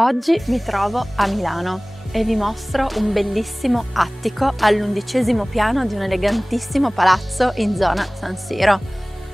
Oggi mi trovo a Milano e vi mostro un bellissimo attico all'undicesimo piano di un elegantissimo palazzo in zona San Siro.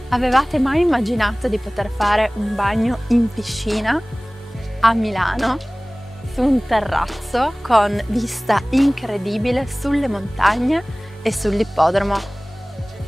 Avevate mai immaginato di poter fare un bagno in piscina a Milano su un terrazzo con vista incredibile sulle montagne e sull'ippodromo?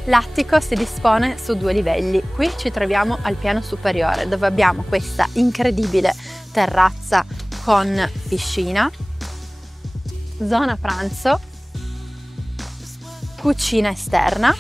L'attico si dispone su due livelli. Qui ci troviamo al piano superiore dove abbiamo questa incredibile terrazza con piscina, zona pranzo, cucina esterna,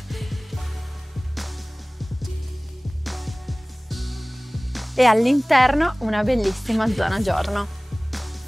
e all'interno una bellissima zona giorno.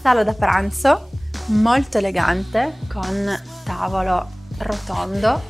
Sala da pranzo molto elegante con tavolo rotondo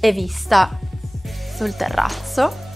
e vista sul terrazzo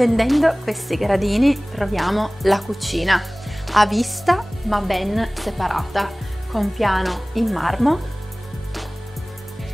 Scendendo questi gradini troviamo la cucina, a vista ma ben separata, con piano in marmo,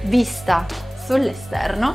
vista sull'esterno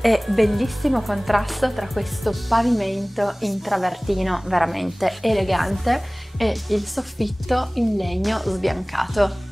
e bellissimo contrasto tra questo pavimento in travertino veramente elegante e il soffitto in legno sbiancato.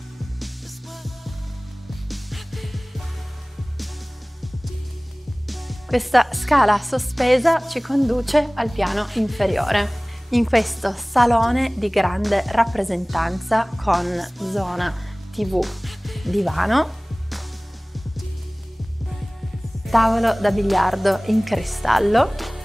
Questa scala sospesa ci conduce al piano inferiore, in questo salone di grande rappresentanza con zona tv divano, tavolo da biliardo in cristallo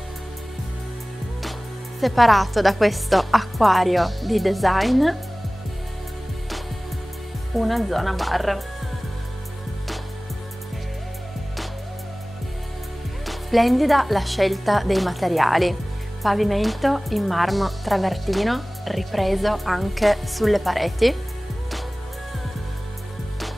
separato da questo acquario di design. Una zona bar. Splendida la scelta dei materiali, pavimento in marmo travertino ripreso anche sulle pareti.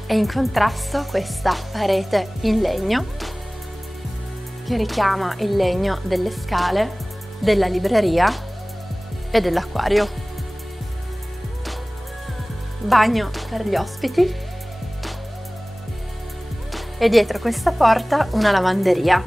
E in contrasto questa parete in legno che richiama il legno delle scale della libreria e dell'acquario. Bagno per gli ospiti e dietro questa porta una lavanderia.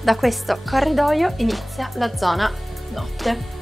Da questo corridoio inizia la zona notte.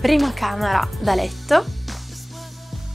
Prima camera da letto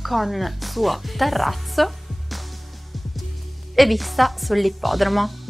con suo terrazzo e vista sull'ippodromo.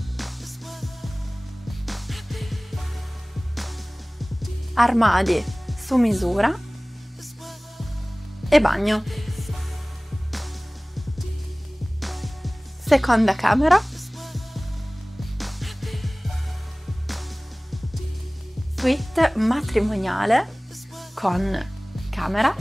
Armadi su misura e bagno. Seconda camera. Suite matrimoniale con camera,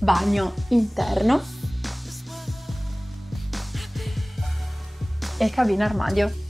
bagno interno e cabina armadio.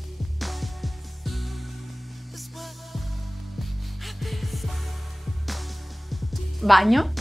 Bagno,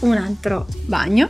un altro bagno,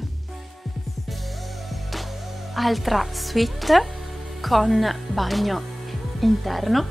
altra suite con bagno interno.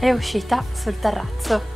E uscita sul terrazzo.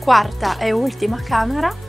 Quarta e ultima camera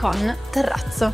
con terrazzo.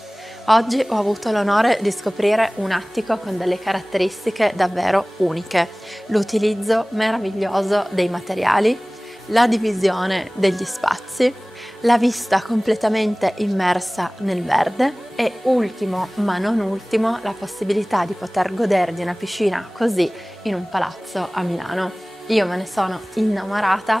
Oggi ho avuto l'onore di scoprire un attico con delle caratteristiche davvero uniche, l'utilizzo meraviglioso dei materiali, la divisione degli spazi, la vista completamente immersa nel verde e ultimo ma non ultimo la possibilità di poter godere di una piscina così in un palazzo a Milano. Io me ne sono innamorata,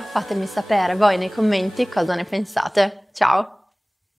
fatemi sapere voi nei commenti cosa ne pensate. Ciao!